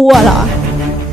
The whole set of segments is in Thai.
กลัวเหรอ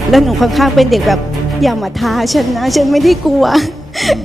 แล้วหนูค่อนข้างเป็นเด็กแบบอย่ามาท้าฉันนะ ฉันไม่ได้กลัว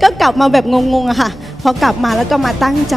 ก็กลับมาแบบงงๆอะค่ะ พอกลับมาแล้วก็มาตั้งใจ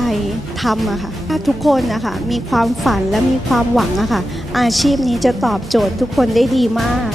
ทำอะค่ะถ้าทุกคนนะคะมีความฝันและมีความหวังอะค่ะ อาชีพนี้จะตอบโจทย์ทุกคนได้ดีมาก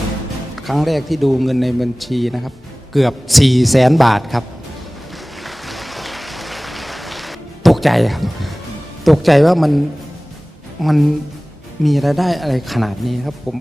ครั้งแรกที่ดูเงินในบัญชีนะครับ เกือบ4ี่แสนบาทครับ ตกใจครับ ตกใจว่ามันมันมีรายได้อะไรขนาดนี้ครับผม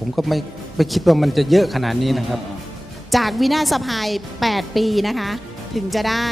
ผมก็ไม่ไม่คิดว่ามันจะเยอะขนาดนี้นะครับ จากวินาศภัย 8 ปีนะคะ ถึงจะได้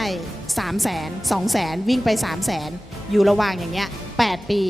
3 0 0 0 0 0 2 0 0 0 0วิ่งไป3 0 0 0 0 0อยู่ระหว่างอย่างเงี้ย8ปี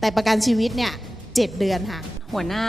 แต่ประกันชีวิตเนี่ย7เดือนค่ะ หัวหน้า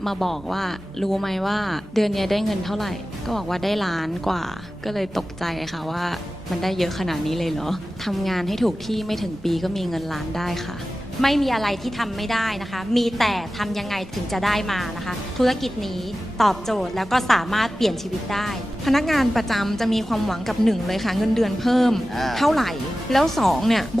มาบอกว่ารู้ไหมว่าเดือนเนี้ยได้เงินเท่าไหร่ ก็บอกว่าได้ล้านกว่า ก็เลยตกใจค่ะว่ามันได้เยอะขนาดนี้เลยเหรอทำงานให้ถูกที่ไม่ถึงปีก็มีเงินล้านได้ค่ะ ไม่มีอะไรที่ทำไม่ได้นะคะ มีแต่ทำยังไงถึงจะได้มานะคะ ธุรกิจนี้ตอบโจทย์แล้วก็สามารถเปลี่ยนชีวิตได้ พนักงานประจำจะมีความหวังกับหนึ่งเลยค่ะ เงินเดือนเพิ่ม อ่า เท่าไหร่ แล้วสองเนี่ยโบ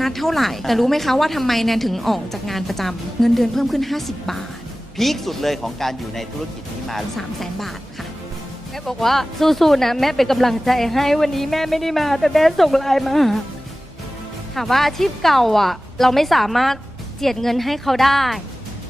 นัสเท่าไหร่ แต่รู้ไหมคะว่าทำไมแนนถึงออกจากงานประจำเงินเดือนเพิ่มขึ้น 50 บาท พีคสุดเลยของการอยู่ในธุรกิจนี้มา 3 0 0แสนบาทค่ะ แม่บอกว่าสู้ๆนะ แม่เป็นกำลังใจให้วันนี้แม่ไม่ได้มา แต่แม่ส่งไลน์มาหาถามว่าอาชีพเก่าอะ เราไม่สามารถ เจียดเงินให้เขาได้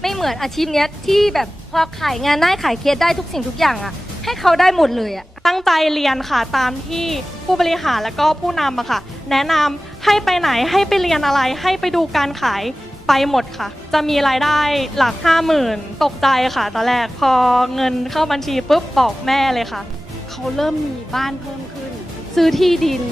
ไม่เหมือนอาชีพเนี้ยที่แบบพอขายงานได้ขายเคสได้ทุกสิ่งทุกอย่างอะให้เขาได้หมดเลยอะตั้งใจเรียนค่ะตามที่ผู้บริหารแล้วก็ผู้นำอะค่ะ แนะนำให้ไปไหนให้ไปเรียนอะไรให้ไปดูการขายไปหมดค่ะ จะมีรายได้หลัก 5 0,000 ตกใจค่ะตอนแรกพอเงินเข้าบัญชีปุ๊บบอกแม่เลยค่ะ เขาเริ่มมีบ้านเพิ่มขึ้น ซื้อที่ดิน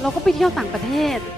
เราก็ไปเที่ยวต่างประเทศทำ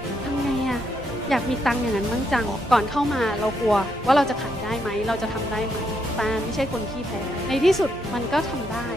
ไง อะอยากมีตังค์อย่างนั้นบ้างจัง ก่อนเข้ามาเรากลัวว่าเราจะขายได้ไหม เราจะทำได้ไหมแต่ไม่ใช่คนขี้แพ้ ในที่สุดมันก็ทำได้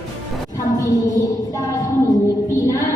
ทำปีนี้ได้เท่านี้ปีหน้า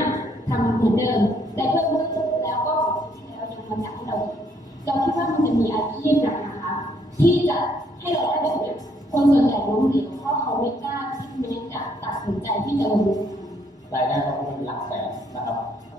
ทำเหมือนเดิม แต่เพิ่มขึ้นแล้วก็ที่แล้วยังมาจากให้เราอีกเราคิดว่ามันจะมีอาชีพหนักนะคะ ที่จะให้เราได้แบบเนี้ยคนส่วนใหญ่ล้มเหลวเพราะเขาไม่กล้าที่แม้จะตัดสินใจที่จะลงมือทำรายได้เราเป็นหลักแสน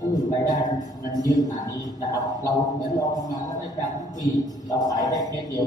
นะครับอือรายได้มันเยอะขนาดนี้นะครับ เราเหมือนเราทำงานแล้วได้การทั้งปีเราขายได้แค่เดียว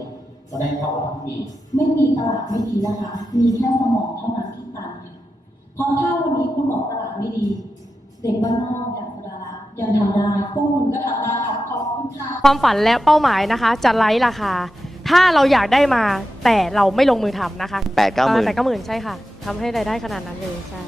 ก็ได้เท่าทั้งปีไม่มีตลาดไม่ดีนะคะ มีแค่สมองเท่านั้นที่ตันค่ะเพราะถ้าวันนี้คุณบอกตลาดไม่ดี เด็กบ้านนอกอย่างสุดารัตน์ยังทำได้พวกคุณก็ทำได้ค่ะขอบคุณค่ะความฝันและเป้าหมายนะคะ จะไร้ราคา ถ้าเราอยากได้มาแต่เราไม่ลงมือทำนะคะแปดเก้าหมื่นแต่ก็หมื่นใช่ค่ะทำให้รายได้ขนาดนั้นเลยใช่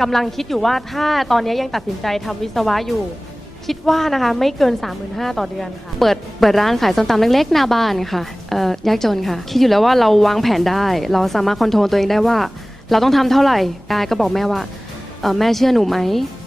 กำลังคิดอยู่ว่าถ้าตอนนี้ยังตัดสินใจทำวิศวะอยู่ คิดว่านะคะไม่เกิน 35,000ต่อเดือนค่ะ เปิดเปิดร้านขายส้มตำเล็กๆ หน้าบ้านค่ะเอ่อยากจนค่ะ คิดอยู่แล้วว่าเราวางแผนได้ เราสามารถคอนโทรลตัวเองได้ว่า เราต้องทำเท่าไหร่กายก็บอกแม่ว่าเออแม่เชื่อหนูไหม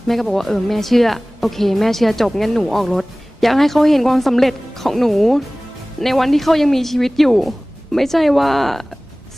แม่ก็บอกว่าเออแม่เชื่อโอเค แม่เชื่อจบงั้นหนูออกรถ อยากให้เขาเห็นความสำเร็จของหนู ในวันที่เขายังมีชีวิตอยู่ ไม่ใช่ว่า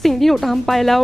สิ่งที่หนูทำไปแล้ว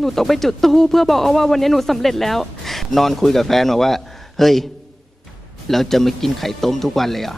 หนูต้องไปจุดตู้เพื่อบอกเอาว่าวันนี้หนูสำเร็จแล้ว นอนคุยกับแฟนบอกว่า เฮ้ย เราจะมากินไข่ต้มทุกวันเลยเหรอ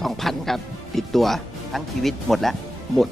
สองพันครับ ติดตัวทั้งชีวิตหมดแล้ว หมด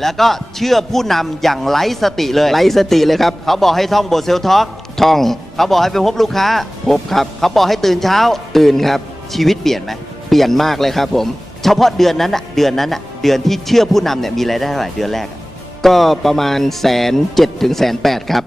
แล้วก็เชื่อผู้นำอย่างไร้สติเลย ไร้สติเลยครับ เขาบอกให้ท่องบทเซลท็อกท่องเขาบอกให้ไปพบลูกค้า พบครับ เขาบอกให้ตื่นเช้า ตื่นครับ ชีวิตเปลี่ยนไหม เปลี่ยนมากเลยครับผม เฉพาะเดือนนั้นอะเดือนนั้นอะเดือนที่เชื่อผู้นำเนี่ยมีรายได้เท่าไหร่เดือนแรกอะก็ประมาณแสนเจ็ดถึงแสนแปดครับ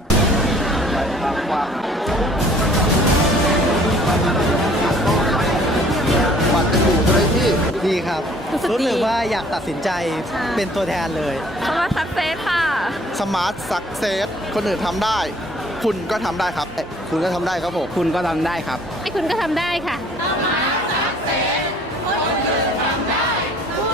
ดีครับรู้สึกดี ว่าอยากตัดสินใจเป็นตัวแทนเลย คำว่าสักเซสค่ะ สมาร์ทสักเซสคนอื่นทำได้ คุณก็ทำได้ครับ คุณก็ทำได้ครับผม คุณก็ทำได้ครับให้คุณก็ทำได้ค่ะ